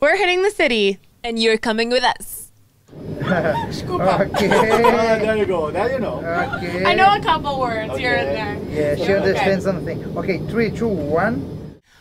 We're hitting the city. And you're coming with us. Okay. Ah, there you go. Now you know. okay. I know a couple words here Okay. and there. Yeah, she understands something. Okay, three, two, one.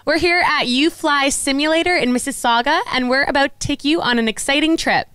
We're here at U Fly Simulator in Mississauga, and we're about to take you on an exciting trip.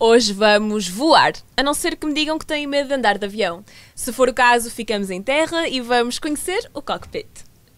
Hoje vamos voar, a não ser que me digam que têm medo de andar de avião. Se for o caso, ficamos em terra e vamos conhecer o cockpit.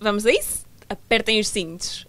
Vamos a isso? Apertem os cintos.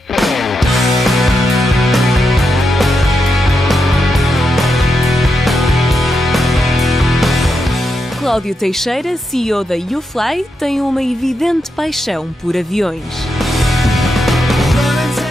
Cláudio Teixeira, CEO da YouFly, tem uma evidente paixão por aviões.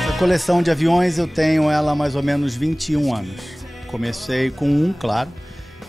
A coleção de aviões eu tenho ela há mais ou menos 21 anos. Comecei com um, claro,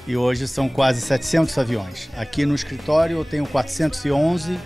e hoje são quase 700 aviões. Aqui no escritório eu tenho 411,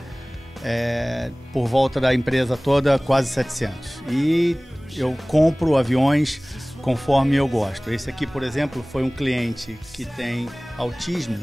é, por volta da empresa toda quase 700. E eu compro aviões conforme eu gosto. Esse aqui, por exemplo, foi um cliente que tem autismo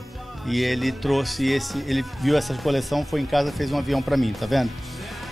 e ele trouxe esse, ele viu essa coleção, foi em casa, fez um avião para mim, tá vendo?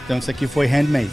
Então isso aqui foi handmade.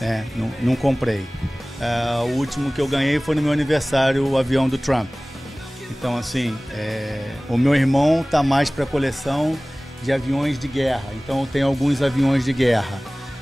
É, não, não comprei. Ah, o último que eu ganhei foi no meu aniversário, o avião do Trump. Então, assim, é, o meu irmão tá mais para coleção de aviões de guerra. Então, eu tenho alguns aviões de guerra.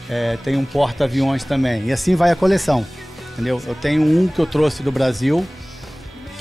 É, tem um porta-aviões também. E assim vai a coleção, entendeu? Eu tenho um que eu trouxe do Brasil,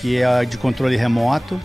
que é de controle remoto.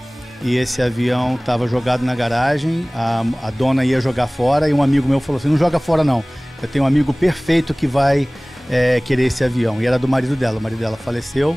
E esse avião estava jogado na garagem, a, a dona ia jogar fora e um amigo meu falou assim, não joga fora não. Eu tenho um amigo perfeito que vai é, querer esse avião. E era do marido dela. O marido dela faleceu.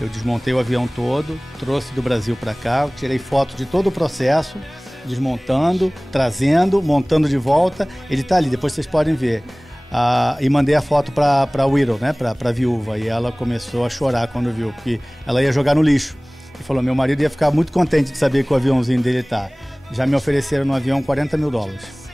Eu desmontei o avião todo, trouxe do Brasil para cá, tirei foto de todo o processo, desmontando, trazendo, montando de volta. Ele está ali, depois vocês podem ver. Ah, e mandei a foto para a Widow, né, para a viúva. E ela começou a chorar quando viu, porque ela ia jogar no lixo. E falou: meu marido ia ficar muito contente de saber que o aviãozinho dele tá. Já me ofereceram no avião 40 mil dólares.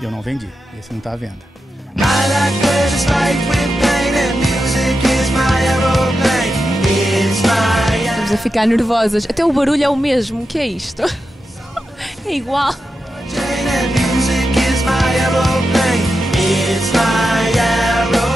E eu não vendi. Esse não está à venda. Estamos a ficar nervosas. Até o barulho é o mesmo. O que é isto? É igual.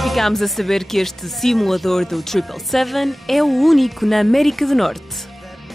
Ficámos a saber que este simulador do 777 é o único na América do Norte.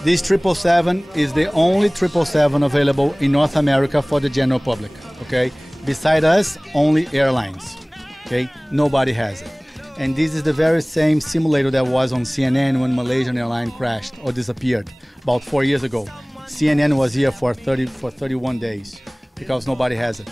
This 777 is the only 777 available in North America for the general public. Okay, beside us, only airlines. Okay, nobody has it. And this is the very same simulator that was on CNN when Malaysian airline crashed or disappeared about four years ago. CNN was here for 30 for 31 days because nobody has it.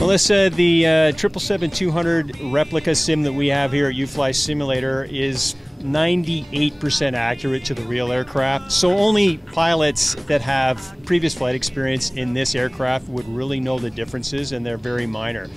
Melissa, the uh, 777-200 replica sim that we have here at UFly Simulator is 98% accurate to the real aircraft. So only pilots that have previous flight experience in this aircraft would really know the differences, and they're very minor.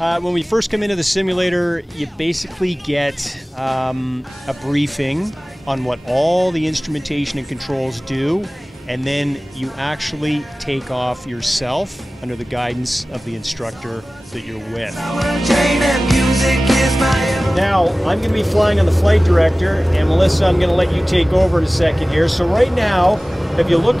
Uh, when we first come into the simulator, you basically get um, a briefing on what all the instrumentation and controls do, and then you actually take off yourself under the guidance of the instructor that you're with. Train and music is my aeroplane. Now, I'm going to be flying on the flight director, and Melissa, I'm going to let you take over in a second here. So, right now, if you look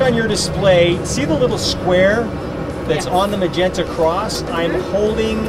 on your display, see the little square that's on the magenta cross? I'm mm-hmm. holding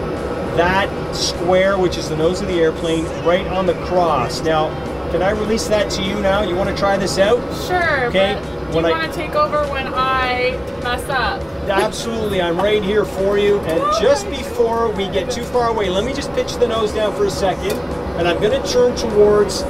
that square, which is the nose of the airplane, right on the cross. Now, can I release that to you now? You want to try this out? Sure, Okay, when you I- want to take over when I mess up. Absolutely, I'm right here for you. And just before we get too far away, let me just pitch the nose down for a second. And I'm going to turn towards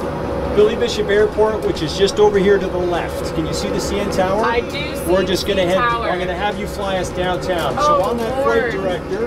Billy Bishop Airport, which is just over here to the left. Can you see the CN Tower? I do see We're just gonna head. tower. I'm going to have you fly us downtown. Oh, so on that Lord. flight director,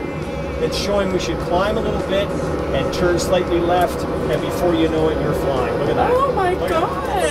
it's showing we should climb a little bit and turn slightly left. And before you know it, you're flying. Look at that. Oh my Look god!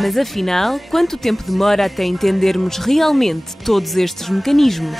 Mas afinal, quanto tempo demora até entendermos realmente todos estes mecanismos?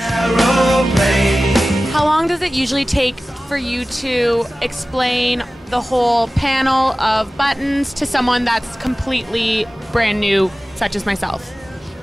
How long does it usually take for you to explain the whole panel of buttons to someone that's completely brand new, such as myself?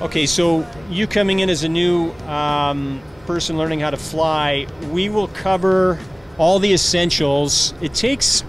Okay, so you coming in as a new um, person learning how to fly, we will cover all the essentials. It takes,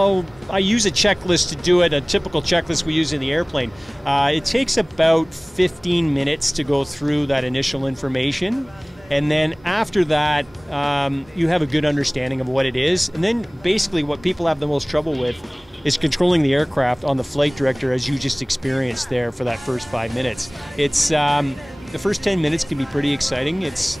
I use a checklist to do it, a typical checklist we use in the airplane. Uh, it takes about 15 minutes to go through that initial information. And then after that, um, you have a good understanding of what it is. And then basically, what people have the most trouble with is controlling the aircraft on the flight director, as you just experienced there for that first five minutes. It's um, the first 10 minutes can be pretty exciting. It's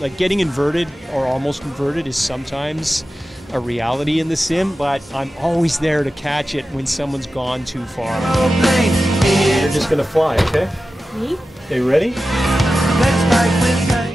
like getting inverted or almost inverted is sometimes a reality in the sim, but I'm always there to catch it when someone's gone too far. You're just gonna fly, okay? Me? Are you ready?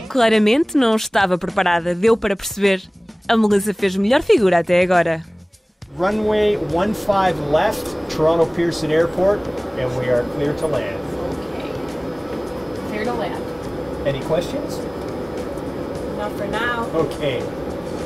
Claramente não estava preparada, deu para perceber. A Melissa fez melhor figura até agora. Runway 15 left, Toronto Pearson Airport, and we are clear to land. Okay. Clear to land. Any questions? Not for now. Okay.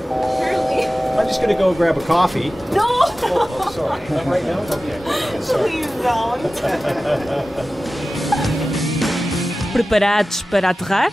Apparently. I'm just gonna go grab a coffee. No! Oh, oh, sorry. Not right now? Okay. Sorry. Please don't. Preparados para aterrar?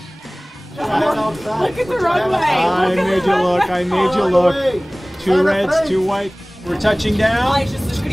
Look at the runway. I made you look. I made you look. Two reds, two white. We're touching down.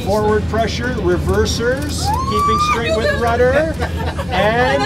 Forward pressure, reversers, keeping straight with rudder, and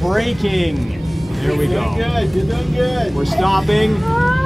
braking. There we go. Good, you're doing good. We're stopping. Ah.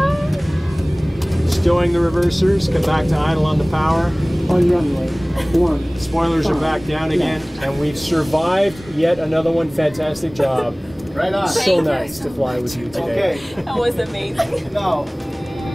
Stowing the reversers. Come back to idle on the power. On runway one. Spoilers are back down again, and we've survived yet another one. Fantastic job. Right on. So nice to fly with you today. Okay, That was amazing. now,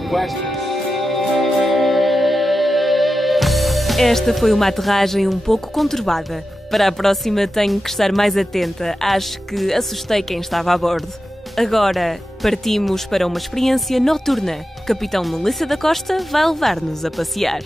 question. Esta foi uma aterragem um pouco conturbada. Para a próxima tenho que estar mais atenta. Acho que assustei quem estava a bordo. Agora partimos para uma experiência noturna. Capitão Melissa da Costa vai levar-nos a passear.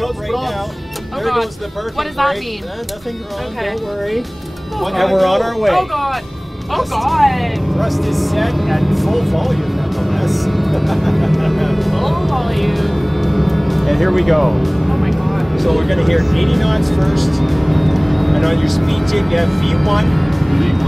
Oh, There God. goes the Birkin What does that brake. mean? Uh, nothing wrong. Okay. Don't worry. and we're on our way. Oh god. Oh god. Thrust is set at full volume, nonetheless. Full volume. and here we go. Oh my god. So we're going to hear 80 knots first. And on your speed jig, you have V1.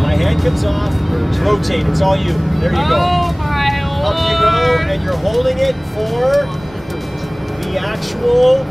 My hand comes off. Rotate. It's all you. There you go. Oh my lord. Up you go, and you're holding it for the actual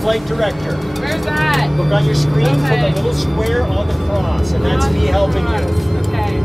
flight director. Where's that? Look on your screen for the little square on the cross, and that's me helping you. Okay.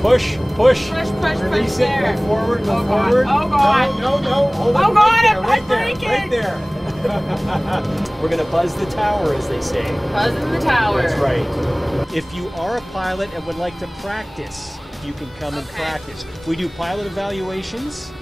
Push, push. Push, push, Release push it. there. Go forward. Go Oh, God. forward. Oh, God. No, no, no. Hold oh, it Oh, right God, there. I'm- right I'm there. breaking. Right there. We're gonna buzz the tower, as they say. Buzzing the tower. That's right. If you are a pilot and would like to practice, you can come and practice. We do pilot evaluations,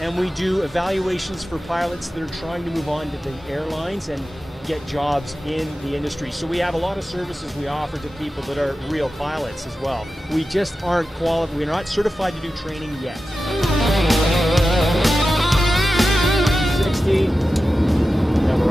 and we do evaluations for pilots that are trying to move on to the airlines and get jobs in the industry. So we have a lot of services we offer to people that are real pilots as well. We just aren't qualified. We're not certified to do training yet.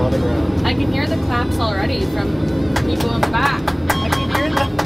On the ground. I can hear the claps already from people in the back. I can hear them.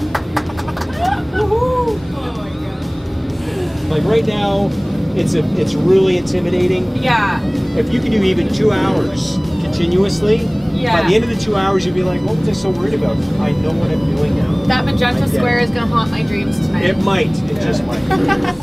Woohoo! Oh my god. Like right now, it's a it's really intimidating. Yeah. If you can do even two hours continuously, Yeah. by the end of the two hours, you'd be like, what was I so worried about? I know what I'm doing now. That magenta I square it. is gonna haunt my dreams tonight. It might. It just might.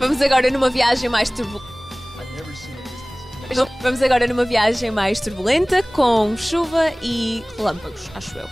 Vamos agora numa viagem mais turbulenta. Vamos agora numa viagem mais turbulenta com chuva e relâmpagos, acho eu.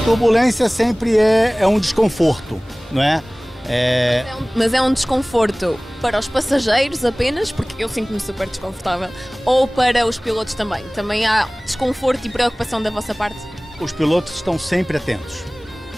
A turbulência sempre é, é um desconforto, não é? É, É um- Mas é um desconforto para os passageiros apenas, porque eu sinto-me super desconfortável, ou para os pilotos também. Também há desconforto e preocupação da vossa parte. os pilotos estão sempre atentos.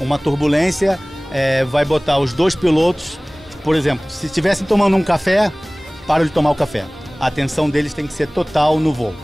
Uma turbulência é, vai botar os dois pilotos, por exemplo, se estivessem tomando um café, param de tomar o café. A atenção deles tem que ser total no voo,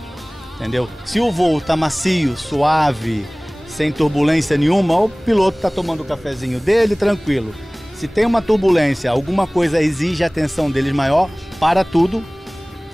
entendeu? Se o voo está macio, suave, sem turbulência nenhuma, o piloto está tomando o cafezinho dele tranquilo. Se tem uma turbulência, alguma coisa exige a atenção deles maior, para tudo,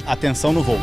atenção no voo.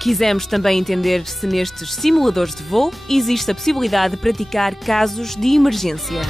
Quisemos também entender se nestes simuladores de voo existe a possibilidade de praticar casos de emergência.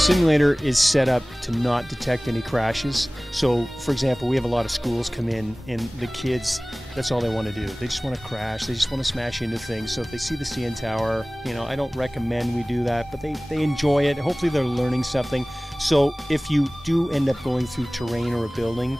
Simulator is set up to not detect any crashes. So, for example, we have a lot of schools come in, and the kids, that's all they want to do. They just want to crash. They just want to smash into things. So, if they see the CN Tower, you know, I don't recommend we do that, but they, they enjoy it. Hopefully, they're learning something. So, if you do end up going through terrain or a building,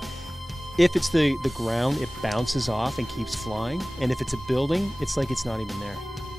if it's the, the ground, it bounces off and keeps flying. And if it's a building, it's like it's not even there.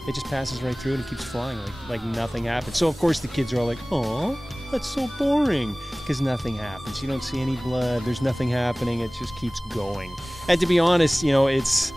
It just passes right through and it keeps flying like like nothing happens. So of course the kids are all like, "Oh, that's so boring," because nothing happens. You don't see any blood. There's nothing happening. It just keeps going. And to be honest, you know, it's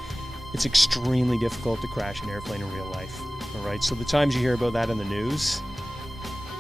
it's extremely difficult to crash an airplane in real life. All right. So the times you hear about that in the news,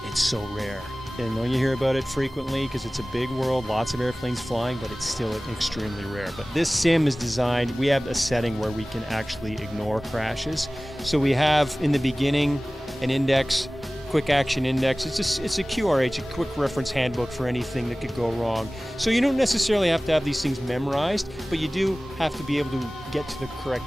it's so rare. And know you hear about it frequently because it's a big world, lots of airplanes flying, but it's still extremely rare. But this sim is designed, we have a setting where we can actually ignore crashes. So we have in the beginning an index, quick action index. It's a, it's a QRH, a quick reference handbook for anything that could go wrong. So you don't necessarily have to have these things memorized, but you do have to be able to get to the correct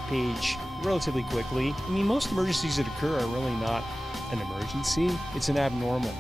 page relatively quickly. I mean, most emergencies that occur are really not an emergency, it's an abnormal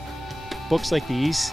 books like these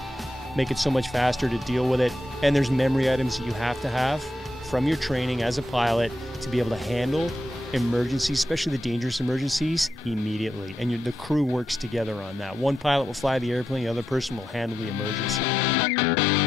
make it so much faster to deal with it. And there's memory items that you have to have from your training as a pilot to be able to handle emergencies, especially the dangerous emergencies, immediately. And the crew works together on that. One pilot will fly the airplane, the other person will handle the emergency.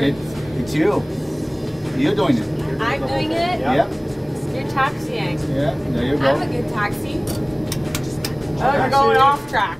You're? it's you. You're doing it. I'm doing it. Yeah. You're taxiing. Yeah. There you I'm a good taxi. Oh, you're going off track.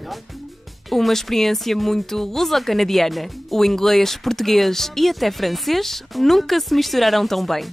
Uma experiência muito luso-canadiana. O inglês, português e até francês nunca se misturaram tão bem.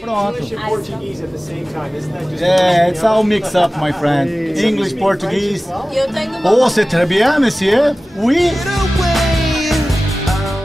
Pronto. Portuguese at the same time, isn't that just Yeah, it's all mixed up, my friend. English, Portuguese. Eu tenho uma. Oh, c'est très bien, monsieur. Oui.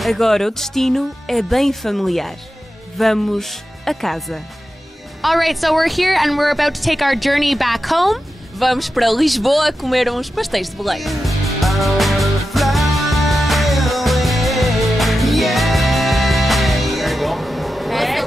Agora o destino é bem familiar. Vamos a casa. All right, so we're here and we're about to take our journey back home. Vamos para Lisboa comer uns pastéis de boleiro.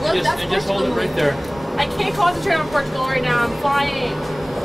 Look, that's and just hold it right there. I can't concentrate on Portugal right now. I'm flying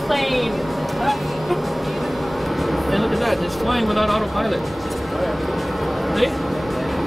plane. And look at that, it's flying without autopilot. See?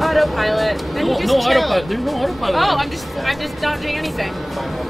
Autopilot. Then No, you just no chill. autopilot. There's no autopilot. Oh, I'm just I'm just not doing anything.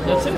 That's it.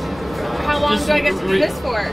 How long Just do I get to do this for?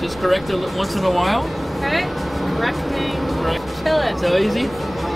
Just correct it once in a while. Okay. Correcting. Right. Chilling. So easy.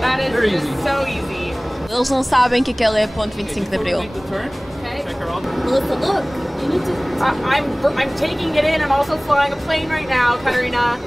That is Very easy. so easy. Eles não sabem que aquele é ponte 25 de Abril. Make the turn. Okay. Check her out. Melissa, look. You need to. I, I'm I'm taking it in. I'm also flying a plane right now, Catarina.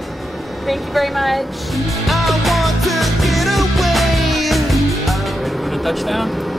Thank you very much.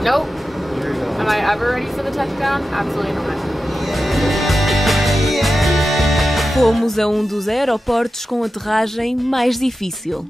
Nope. Am I ever ready for the touchdown? Absolutely not. Fomos a um dos aeroportos com aterragem mais difícil.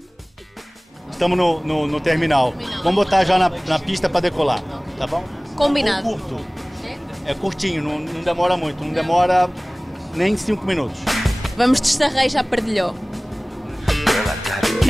Estamos no, no, no terminal. Vamos botar já na, na pista para decolar, tá bom? Combinado. É curto. É curtinho, não, não demora muito. Não demora nem cinco minutos. Vamos de já perdilhou.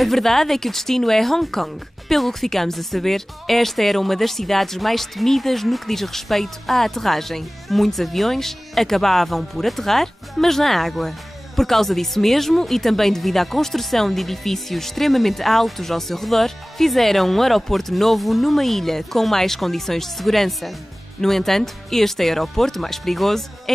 A verdade é que o destino é Hong Kong. Pelo que ficamos a saber, esta era uma das cidades mais temidas no que diz respeito à aterragem. Muitos aviões acabavam por aterrar, mas na água. Por causa disso mesmo, e também devido à construção de edifícios extremamente altos ao seu redor, fizeram um aeroporto novo numa ilha com mais condições de segurança. No entanto, este aeroporto mais perigoso é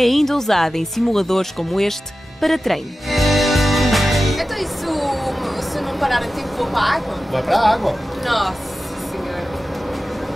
ainda usado em simuladores como este para treino. pra água? Vai pra água. Nossa senhora.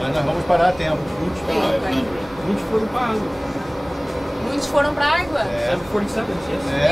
Mas nós vamos parar a tempo. Muitos, é, muitos foram pra água. Muitos foram pra água? É. é.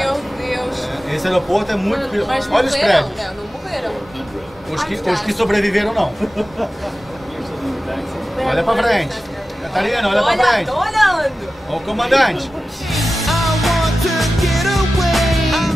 Meu Deus. É. Esse aeroporto é muito... Mas, mas Olha os prédios. Não, né? não morreram. Os que, Ai, os que sobreviveram, não. olha pra frente. Catarina, olha, olha pra frente. Olha, olhando. Olha o comandante.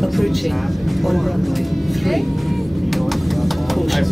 Approaching. Orlando. Okay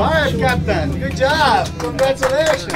five, Captain. Good job. Congratulations.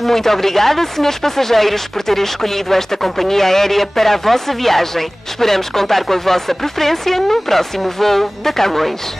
Muito obrigada, senhores passageiros, por terem escolhido esta companhia aérea para a vossa viagem. Esperamos contar com a vossa preferência num próximo voo da Camões.